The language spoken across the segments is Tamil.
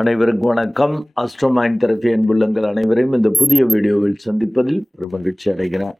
அனைவருக்கும் வணக்கம். அஸ்ட்ரோமைன் தெரபி அன்புள்ளங்கள் அனைவரையும் இந்த புதிய வீடியோவில் சந்திப்பதில் ஒரு மகிழ்ச்சி அடைகிறேன்.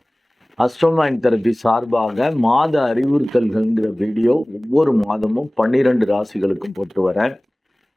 அஸ்ட்ரோமைன் தெரபி சார்பாக மாத அறிவுறுத்தல்கள்ங்கிற வீடியோ ஒவ்வொரு மாதமும் பன்னிரெண்டு ராசிகளுக்கும் போட்டு வரேன்.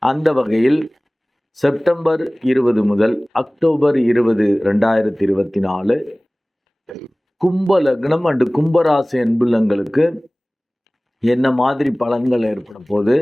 அந்த வகையில் செப்டம்பர் இருபது முதல் அக்டோபர் இருபது ரெண்டாயிரத்தி இருபத்தி நாலு கும்ப லக்னம் அண்டு கும்பராசி அன்புள்ளங்களுக்கு என்ன மாதிரி பலன்கள் ஏற்பட போது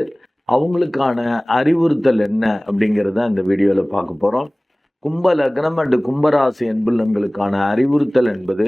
அவங்களுக்கான அறிவுறுத்தல் என்ன அப்படிங்கிறத இந்த வீடியோவில் பார்க்க போகிறோம் கும்ப லக்னம் அண்டு கும்பராசி அன்புள்ளங்களுக்கான அறிவுறுத்தல் என்பது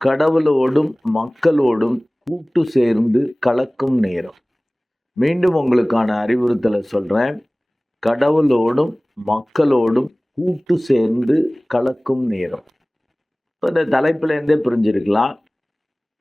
கடவுளோடும் மக்களோடும் கூட்டு சேர்ந்து கலக்கும் நேரம். மீண்டும் உங்களுக்கான அறிவுறுத்தலை சொல்கிறேன் கடவுளோடும் மக்களோடும் கூட்டு சேர்ந்து கலக்கும் நேரம். இப்போ இந்த தலைப்பிலேருந்தே புரிஞ்சிருக்கலாம்.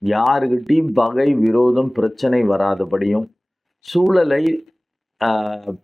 யாருக்கிட்டையும் பகை விரோதம் பிரச்சனை வராதபடியும் சூழலை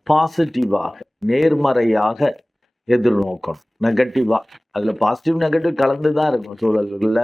பாசிட்டிவாக நேர்மறையாக எதிர்நோக்கணும் நெகட்டிவாக அதில் பாசிட்டிவ் நெகட்டிவ் கலந்து தான் இருக்கும் சூழல்களில்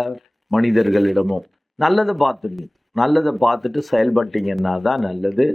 மனிதர்களிடமும். நல்லதை பார்த்துருங்க நல்லதை பார்த்துட்டு செயல்பட்டீங்கன்னா தான் நல்லது.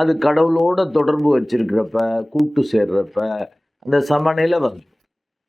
அது கடவுளோட தொடர்பு வச்சுருக்கிறப்ப கூட்டு சேர்றப்ப அந்த சமநிலை வந்து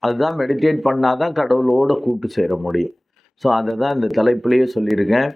அதுதான் மெடிடேட் பண்ணால் தான் கடவுளோட கூட்டு சேர முடியும். ஸோ அதை தான் இந்த தலைப்புலேயே சொல்லியிருக்கேன்.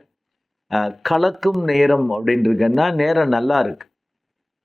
கலக்கும் நேரம் அப்படின்னு இருக்கேன்னா நேரம் நல்லா இருக்குது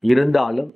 இருந்தாலும்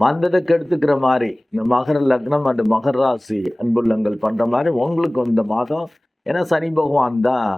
வந்ததை கெடுத்துக்கிற மாதிரி இந்த மகர லக்னம் அண்டு மகர ராசி அன்புள்ளங்கள் பண்ணுற மாதிரி உங்களுக்கும் இந்த மாதம் ஏன்னா சனி பகவான் தான்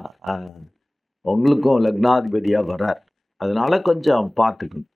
உங்களுக்கும் லக்னாதிபதியாக வரார் அதனால் கொஞ்சம் பார்த்துக்கணும்.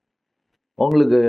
உங்களுக்கு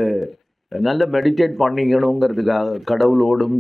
நல்ல மெடிடேட் பண்ணிக்கணுங்கிறதுக்காக கடவுளோடும்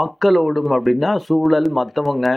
மக்களோடும் அப்படின்னா சூழல் மற்றவங்க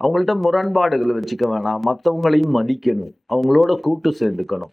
அவங்கள்ட்ட முரண்பாடுகளை வச்சுக்க வேணாம். மற்றவங்களையும் மதிக்கணும். அவங்களோட கூட்டு சேர்ந்துக்கணும்.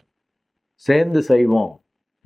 சேர்ந்து செய்வோம்.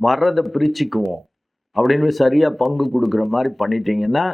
வர்றதை பிரிச்சுக்குவோம் அப்படின்னு சரியாக பங்கு கொடுக்குற மாதிரி பண்ணிட்டீங்கன்னா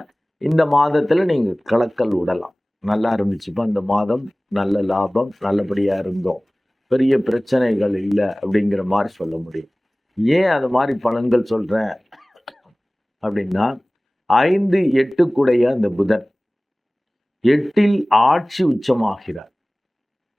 இந்த மாதத்தில் நீங்கள் கலக்கல் விடலாம். நல்லா இருந்துச்சுப்பா இந்த மாதம் நல்ல லாபம் நல்லபடியாக இருந்தோம். பெரிய பிரச்சனைகள் இல்லை அப்படிங்கிற மாதிரி சொல்ல முடியும். ஏன் அது மாதிரி பலன்கள் சொல்கிறேன் அப்படின்னா ஐந்து எட்டுக்குடைய அந்த புதன் எட்டில் ஆட்சி உச்சமாகிறார்.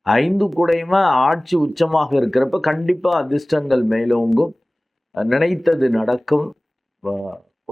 ஐந்து குடையுமா ஆட்சி உச்சமாக இருக்கிறப்ப கண்டிப்பாக அதிர்ஷ்டங்கள் மேலோங்கும். நினைத்தது நடக்கும்.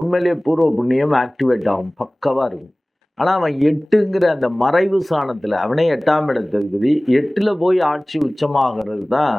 உண்மையிலேயே பூர்வ புண்ணியம் ஆக்டிவேட் ஆகும். பக்கவாக இருக்கும். ஆனால் அவன் எட்டுங்கிற அந்த மறைவு சாணத்தில் அவனே எட்டாம் இடத்துக்கு எட்டில் போய் ஆட்சி உச்சமாகிறது தான்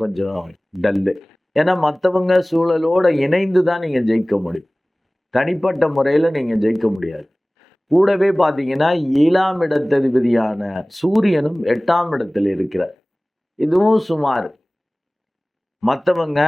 கொஞ்சம் டல்லு ஏன்னா மற்றவங்க சூழலோடு இணைந்து தான் நீங்கள் ஜெயிக்க முடியும். தனிப்பட்ட முறையில் நீங்கள் ஜெயிக்க முடியாது. கூடவே பார்த்தீங்கன்னா ஏழாம் இடத்ததிபதியான சூரியனும் எட்டாம் இடத்தில் இருக்கிறார். இதுவும் சுமார். மற்றவங்க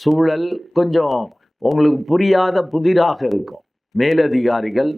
சூழல் கொஞ்சம் உங்களுக்கு புரியாத புதிராக இருக்கும். மேலதிகாரிகள்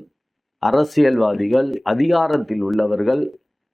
அரசியல்வாதிகள் அதிகாரத்தில் உள்ளவர்கள்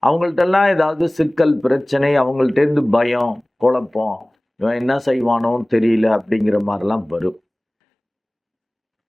அவங்கள்ட்டெல்லாம் ஏதாவது சிக்கல் பிரச்சனை அவங்கள்ட்டேருந்து பயம் குழப்பம் இவன் என்ன செய்வானோன்னு தெரியல அப்படிங்கிற மாதிரிலாம் வரும்.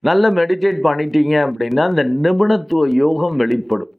நல்ல மெடிடேட் பண்ணிட்டீங்க அப்படின்னா அந்த நிபுணத்துவ யோகம் வெளிப்படும்.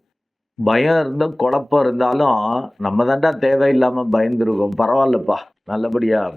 பயம் இருந்தால் குழப்பம் இருந்தாலும் நம்ம தாண்டா தேவையில்லாமல் பயந்துருக்கோம். பரவாயில்லப்பா நல்லபடியாக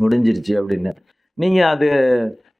முடிஞ்சிருச்சு அப்படின்னு. நீங்கள் அது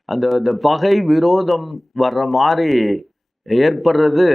அந்த அந்த பகை விரோதம் வர்ற மாதிரி ஏற்படுறது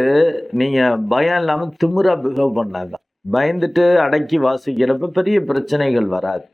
நீங்கள் பயம் இல்லாமல் திமுறாக பிஹேவ் பண்ணாதான் பயந்துட்டு அடக்கி வாசிக்கிறப்ப பெரிய பிரச்சனைகள் வராது.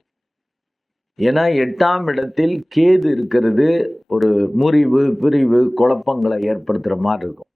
ஏன்னா எட்டாம் இடத்தில் கேது இருக்கிறது ஒரு முறிவு பிரிவு குழப்பங்களை ஏற்படுத்துகிற மாதிரி இருக்கும்.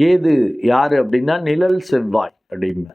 கேது யார் அப்படின்னா நிழல் செவ்வாய் அப்படிம்ப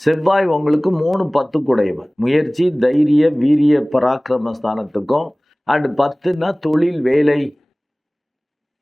செவ்வாய் உங்களுக்கு மூணு பத்து குடையவன் முயற்சி தைரிய வீரிய பராக்கிரம ஸ்தானத்துக்கும் அண்ட் பத்துன்னா தொழில் வேலை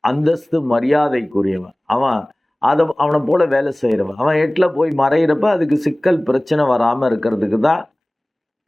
அந்தஸ்து மரியாதைக்குரியவன். அவன் அதை அவனை போல வேலை செய்கிறவன் அவன் எட்டில் போய் மறையிறப்ப அதுக்கு சிக்கல் பிரச்சனை வராமல் இருக்கிறதுக்கு தான்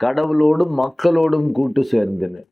கடவுளோடும் மக்களோடும் கூட்டு சேர்ந்துன்னு.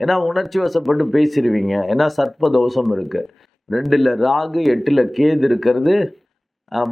ஏன்னா உணர்ச்சி வசப்பட்டு பேசிடுவீங்க ஏன்னா சர்ப்ப தோஷம் இருக்குது ரெண்டில் ராகு எட்டில் கேது இருக்கிறது.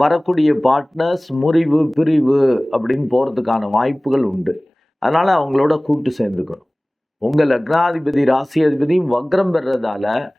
வரக்கூடிய பார்ட்னர்ஸ் முறிவு பிரிவு அப்படின்னு போகிறதுக்கான வாய்ப்புகள் உண்டு. அதனால் அவங்களோட கூட்டு சேர்ந்துக்கணும். உங்கள் லக்னாதிபதி ராசி அதிபதியும் வக்ரம் பெறதால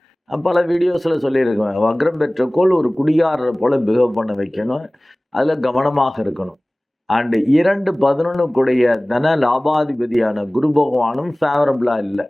பல வீடியோஸில் சொல்லியிருக்கேன். வக்ரம் பெற்ற ஒரு குடிகாரரை போல் பிஹேவ் பண்ண வைக்கணும். அதில் கவனமாக இருக்கணும். அண்டு இரண்டு பதினொன்றுக்குடைய தன லாபாதிபதியான குரு பகவானும் ஃபேவரபிளாக இல்லை.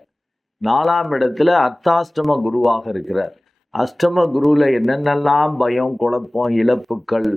நாலாம் இடத்துல அர்த்தாஷ்டம குருவாக இருக்கிறார். அஷ்டம குருவில் என்னென்னலாம் பயம் குழப்பம் இழப்புக்கள்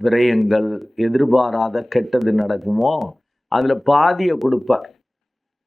விரயங்கள் எதிர்பாராத கெட்டது நடக்குமோ அதில் பாதியை கொடுப்பார்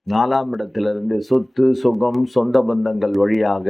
நாலாம் இடத்துலேருந்து சொத்து சுகம் சொந்த பந்தங்கள் வழியாக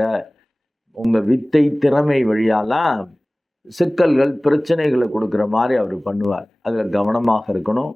உங்கள் வித்தை திறமை வழியாலாம் சிக்கல்கள் பிரச்சனைகளை கொடுக்குற மாதிரி அவர் பண்ணுவார். அதில் கவனமாக இருக்கணும்.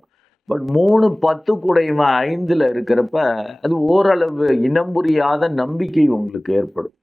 பட் மூணு பத்து கூடையுமா ஐந்தில் இருக்கிறப்ப அது ஓரளவு இனம் புரியாத நம்பிக்கை உங்களுக்கு ஏற்படும்.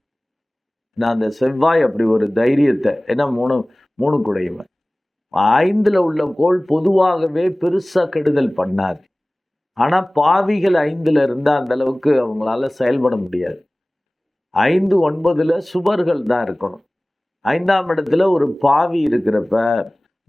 நான் அந்த செவ்வாய் அப்படி ஒரு தைரியத்தை ஏன்னா மூணு மூணு குடையவன். ஐந்தில் உள்ள கோள் பொதுவாகவே பெருசாக கெடுதல் பண்ணாது. ஆனால் பாவிகள் ஐந்தில் இருந்தால் அந்த அளவுக்கு அவங்களால செயல்பட முடியாது. ஐந்து ஒன்பதில் சுவர்கள் தான் இருக்கணும். ஐந்தாம் இடத்துல ஒரு பாவி இருக்கிறப்ப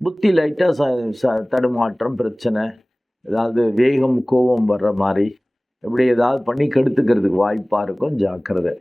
புத்தி லைட்டாக ச ச தடுமாற்றம் பிரச்சனை ஏதாவது வேகம் கோபம் வர்ற மாதிரி இப்படி ஏதாவது பண்ணி கெடுத்துக்கிறதுக்கு வாய்ப்பாக இருக்கும் ஜாக்கிரதை.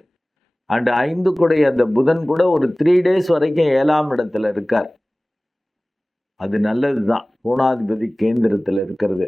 அண்டு ஐந்து கூடைய அந்த புதன் கூட ஒரு த்ரீ டேஸ் வரைக்கும் ஏழாம் இடத்துல இருக்கார். அது நல்லது தான் பூனாதிபதி கேந்திரத்தில் இருக்கிறது.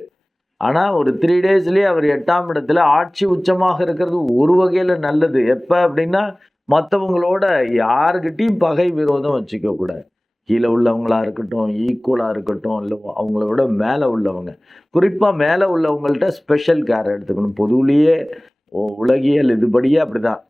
ஆனால் ஒரு த்ரீ டேஸ்லேயே அவர் எட்டாம் இடத்துல ஆட்சி உச்சமாக இருக்கிறது ஒரு வகையில் நல்லது. எப்போ அப்படின்னா மற்றவங்களோட யாருக்கிட்டையும் பகை விரோதம் வச்சுக்க கூடாது. கீழே உள்ளவங்களாக இருக்கட்டும் ஈக்குவலாக இருக்கட்டும் இல்லை அவங்களோட மேலே உள்ளவங்க. குறிப்பாக மேலே உள்ளவங்கள்ட்ட ஸ்பெஷல் கேர் எடுத்துக்கணும். பொதுவிலேயே உலகியல் இதுபடியே அப்படி தான்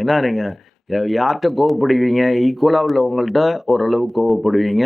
ஏன்னா நீங்கள் யார்கிட்ட கோவப்படுவீங்க? ஈக்குவலாக உள்ளவங்கள்ட்ட ஓரளவு கோவப்படுவீங்க.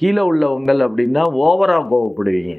கீழே உள்ளவங்கள் அப்படின்னா ஓவராக கோவப்படுவீங்க.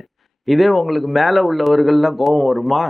இதே உங்களுக்கு மேலே உள்ளவர்கள்லாம் கோபம் வருமா?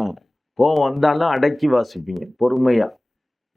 கோபம் வந்தாலும் அடக்கி வாசிப்பீங்க பொறுமையாக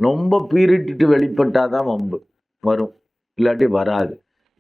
ரொம்ப பீரிட்டுட்டு வெளிப்பட்டால் தான் வம்பு வரும். இல்லாட்டி வராது.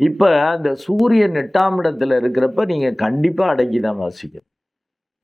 இப்போ அந்த சூரியன் எட்டாம் இடத்துல இருக்கிறப்ப நீங்கள் கண்டிப்பாக அடக்கி தான் வாசிக்கணும்.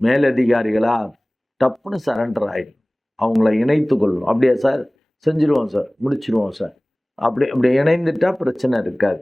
மேலதிகாரிகளாக டப்புன்னு சரண்டர் ஆகிடும் அவங்கள இணைத்து கொள்ளணும். அப்படியா சார்? செஞ்சுருவோம் சார் முடிச்சிருவோம் சார். அப்படி அப்படி இணைந்துட்டால் பிரச்சனை இருக்காது.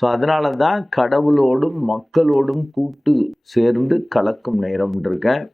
ஸோ அதனால தான் கடவுளோடும் மக்களோடும் கூட்டு சேர்ந்து கலக்கும் நேரம் இருக்கேன்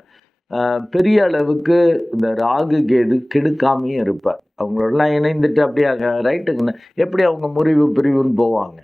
பெரிய அளவுக்கு இந்த ராகு கேது கெடுக்காமையும் இருப்பார். அவங்களோடலாம் இணைந்துட்டு அப்படியே ரைட்டுங்கண்ணா எப்படி அவங்க முறிவு பிரிவுன்னு போவாங்க?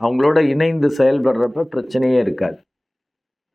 அவங்களோட இணைந்து செயல்படுறப்ப பிரச்சனையே இருக்காது.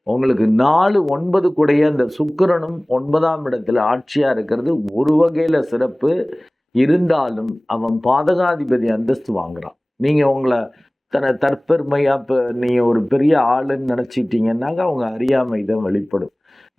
உங்களுக்கு நாலு ஒன்பது கூடைய அந்த சுக்கிரனும் ஒன்பதாம் இடத்துல ஆட்சியாக இருக்கிறது ஒரு வகையில் சிறப்பு. இருந்தாலும் அவன் பாதகாதிபதி அந்தஸ்து வாங்குறான். நீங்கள் உங்களை தன்னை தற்பெருமையாக இப்போ நீங்கள் ஒரு பெரிய ஆளுன்னு நினச்சிட்டிங்கன்னாங்க அவங்க அறியாமை தான் வெளிப்படும்.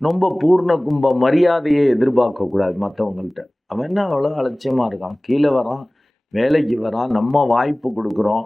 ரொம்ப பூர்ண கும்ப மரியாதையை எதிர்பார்க்கக்கூடாது மற்றவங்கள்ட்ட அவன் என்ன அவ்வளோ அலட்சியமாக இருக்கான்? கீழே வரான் வேலைக்கு வரான் நம்ம வாய்ப்பு கொடுக்குறோம்.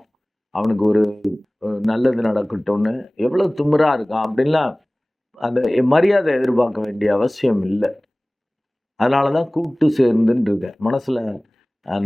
அவனுக்கு ஒரு நல்லது நடக்கட்டும்னு எவ்வளோ துமுறாக இருக்கான் அப்படின்லாம் அந்த மரியாதை எதிர்பார்க்க வேண்டிய அவசியம் இல்லை. அதனால தான் கூட்டு சேர்ந்துன்னு மனசில்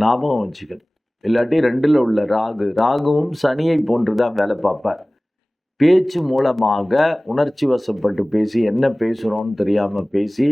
ஞாபகம் வச்சுக்கணும். இல்லாட்டி ரெண்டில் உள்ள ராகு ராகுவும் சனியை போன்று தான் வேலை பார்ப்பார். பேச்சு மூலமாக உணர்ச்சி வசப்பட்டு பேசி என்ன பேசுகிறோன்னு தெரியாமல் பேசி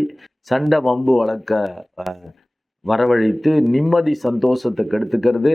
சண்டை வம்பு வளர்க்க வரவழைத்து நிம்மதி சந்தோஷத்தை கெடுத்துக்கிறது.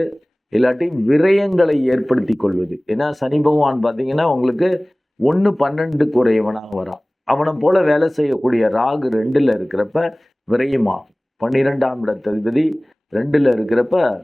இல்லாட்டி விரயங்களை ஏற்படுத்தி கொள்வது. ஏன்னா சனி பகவான் பார்த்தீங்கன்னா உங்களுக்கு ஒன்று பன்னெண்டு குறையவனாக வரான். அவனை போல வேலை செய்யக்கூடிய ராகு ரெண்டில் இருக்கிறப்ப விரயமாகும். பன்னிரெண்டாம் இடத்ததிபதி ரெண்டில் இருக்கிறப்ப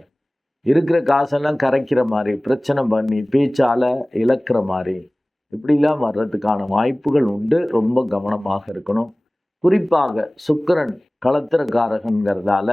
இருக்கிற காசெல்லாம் கரைக்கிற மாதிரி பிரச்சனை பண்ணி பேச்சால் இழக்கிற மாதிரி. இப்படிலாம் வர்றதுக்கான வாய்ப்புகள் உண்டு. ரொம்ப கவனமாக இருக்கணும். குறிப்பாக சுக்கரன் களத்திரக்காரகங்கிறதால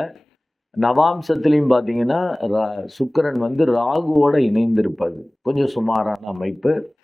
நவாம்சத்துலேயும் பார்த்தீங்கன்னா சுக்கரன் வந்து ராகுவோடு இணைந்திருப்பது. கொஞ்சம் சுமாரான அமைப்பு.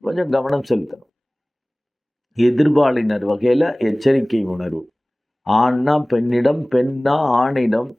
கொஞ்சம் கவனம் செலுத்தணும். எதிர்பாலினர் வகையில் எச்சரிக்கை உணர்வு. ஆண்னா பெண்ணிடம் பெண்ணா ஆணிடம்.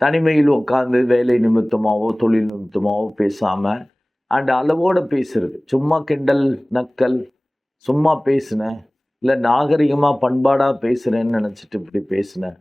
தனிமையில் உட்காந்து வேலை நிமித்தமாகவோ தொழில் நிமித்தமாகவோ பேசாமல் அண்ட் அளவோடு பேசுறது. சும்மா கிண்டல் நக்கல் சும்மா பேசினேன் இல்லை நாகரிகமாக பண்பாடாக பேசுகிறேன்னு நினச்சிட்டு இப்படி பேசினேன்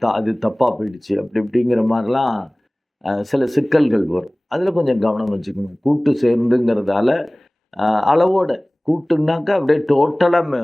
த அது தப்பாக போயிடுச்சு அப்படி இப்படிங்கிற மாதிரிலாம் சில சிக்கல்கள் வரும். அதில் கொஞ்சம் கவனம் வச்சுக்கணும். கூட்டு சேர்ந்துங்கிறதால அளவோட கூட்டுனாக்கா அப்படியே டோட்டலாக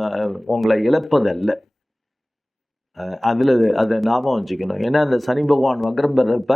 உங்களை இழப்பதல்ல. அதில் அதை ஞாபகம் வச்சுக்கணும் ஏன்னா அந்த சனி பகவான் வக்ரம் பெறப்ப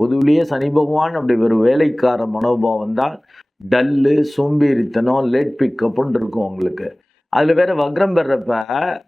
பொதுவிலேயே சனி பகவான் அப்படி ஒரு வேலைக்கார மனோபாவம் தான். டல்லு சோம்பேறித்தனம் லேட் பிக்கப்புன்னு இருக்கும் உங்களுக்கு. அதில் வேற வக்ரம் பெறப்ப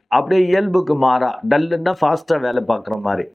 அப்படியே இயல்புக்கு மாறா. டல்லுன்னா ஃபாஸ்ட்டாக வேலை பார்க்குற மாதிரி.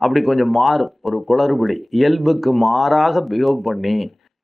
அப்படி கொஞ்சம் மாறும். ஒரு குளறுபடி. இயல்புக்கு மாறாக பிஹேவ் பண்ணி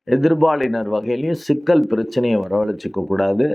எதிர்பாலினர் வகையிலையும் சிக்கல் பிரச்சனையை வரவழைச்சிக்க கூடாது.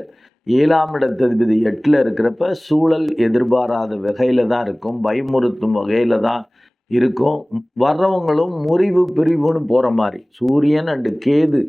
ஏழாம் இடத்ததிபதி எட்டில் இருக்கிறப்ப சூழல் எதிர்பாராத வகையில் தான் இருக்கும். பயமுறுத்தும் வகையில் தான் இருக்கும். வர்றவங்களும் முறிவு பிரிவுன்னு போகிற மாதிரி. சூரியன் அண்டு கேது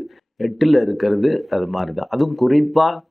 எட்டில் இருக்கிறது அது மாதிரி தான் அதுவும் குறிப்பாக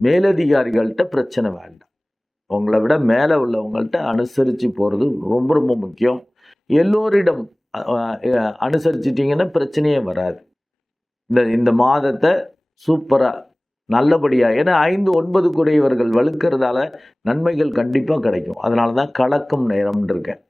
மேலதிகாரிகள்கிட்ட பிரச்சனை வேண்டாம். உங்களை விட மேலே உள்ளவங்கள்ட்ட அனுசரித்து போகிறது ரொம்ப ரொம்ப முக்கியம். எல்லோரிடம் அனுசரிச்சிட்டிங்கன்னா பிரச்சனையே வராது. இந்த இந்த மாதத்தை சூப்பராக நல்லபடியாக ஏன்னா ஐந்து ஒன்பது குறையவர்கள் வலுக்கிறதால நன்மைகள் கண்டிப்பாக கிடைக்கும். அதனால தான் கலக்கும் நேரம்னு இருக்கேன்.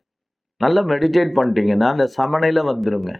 நல்லா மெடிடேட் பண்ணிட்டீங்கன்னா அந்த சமநிலை வந்துடுங்க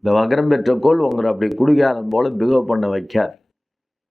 இந்த வகரம் பெற்ற கோள் உங்களை அப்படி குடிகாரம் போல் பிகவ் பண்ண வைக்காது.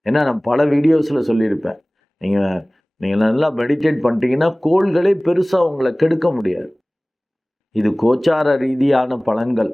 ஏன்னா நான் பல வீடியோஸில் சொல்லியிருப்பேன். நீங்கள் நீங்கள் நல்லா மெடிடேட் பண்ணிட்டீங்கன்னா கோள்களே பெருசாக உங்களை கெடுக்க முடியாது. இது கோச்சார ரீதியான பலன்கள்.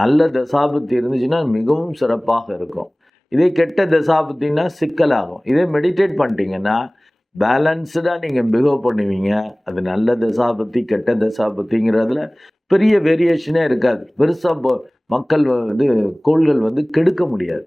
நல்ல தசாபத்து இருந்துச்சுன்னா மிகவும் சிறப்பாக இருக்கும். இதே கெட்ட தசாபத்தின்னா சிக்கலாகும். இதே மெடிடேட் பண்ணிட்டீங்கன்னா பேலன்ஸ்டாக நீங்கள் பிஹேவ் பண்ணுவீங்க. அது நல்ல தசாபத்தி கெட்ட தசாபத்திங்கிறதுல பெரிய வேரியேஷனே இருக்காது. பெருசாக மக்கள் வந்து கோள்கள் வந்து கெடுக்க முடியாது.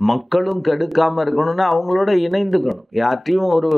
மக்களும் கெடுக்காமல் இருக்கணும்னா அவங்களோட இணைந்துக்கணும். யார்ட்டையும் ஒரு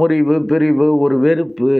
முறிவு பிரிவு ஒரு வெறுப்பு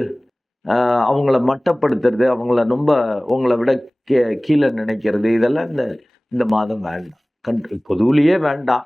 அவங்கள மட்டப்படுத்துறது அவங்கள ரொம்ப உங்களை விட கீ கீழே நினைக்கிறது இதெல்லாம் இந்த இந்த மாதம் வேண்டாம். கண் பொதுவிலேயே வேண்டாம்.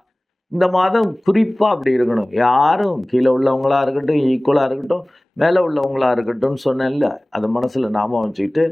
இந்த மாதம் குறிப்பாக அப்படி இருக்கணும். யாரும் கீழே உள்ளவங்களாக இருக்கட்டும் ஈக்குவலாக இருக்கட்டும் மேலே உள்ளவங்களாக இருக்கட்டும்னு சொன்னேன்ல அதை மனசில் நாம வச்சுக்கிட்டு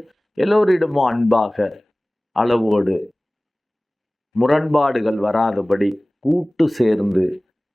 எல்லோரிடமும் அன்பாக அளவோடு முரண்பாடுகள் வராதபடி கூட்டு சேர்ந்து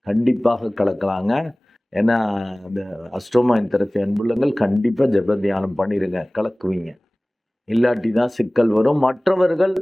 கண்டிப்பாக கலக்கலாங்க. ஏன்னா இந்த அஸ்ட்ரோமாயின் தெரப்பி அன்புள்ளங்கள் கண்டிப்பாக ஜெப தியானம் பண்ணிடுங்க கலக்குவீங்க. இல்லாட்டி தான் சிக்கல் வரும். மற்றவர்கள்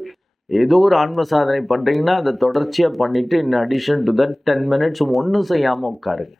ஏதோ ஒரு ஆன்ம சாதனை பண்ணுறீங்கன்னா அதை தொடர்ச்சியாக பண்ணிவிட்டு in addition to that ten minutes ஒன்றும் செய்யாமல் உட்காருங்க.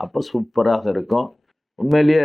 அப்போ சூப்பராக இருக்கும். உண்மையிலேயே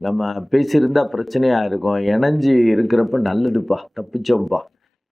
நம்ம பேசியிருந்தா பிரச்சனையாக இருக்கும். இணைஞ்சி இருக்கிறப்ப நல்லதுப்பா தப்பிச்சோம்ப்பா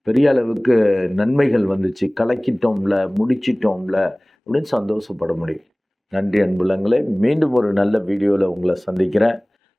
பெரிய அளவுக்கு நன்மைகள் வந்துச்சு. கலக்கிட்டோம்ல முடிச்சிட்டோம்ல அப்படின்னு சந்தோஷப்பட முடியும். நன்றி அன்புலங்களே மீண்டும் ஒரு நல்ல வீடியோவில் உங்களை சந்திக்கிறேன்.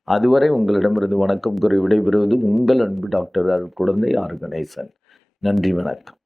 அதுவரை உங்களிடமிருந்து வணக்கம் கூறி விடைபெறுவது உங்கள் அன்பு டாக்டர் அருள் குழந்தை ஆர். கணேசன். நன்றி வணக்கம்.